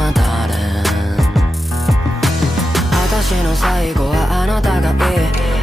またね私の最後はあなたがいい。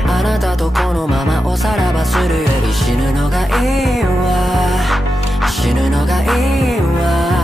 あなたとこのままおさらばするより死ぬのがいいわ。死ぬのがいい。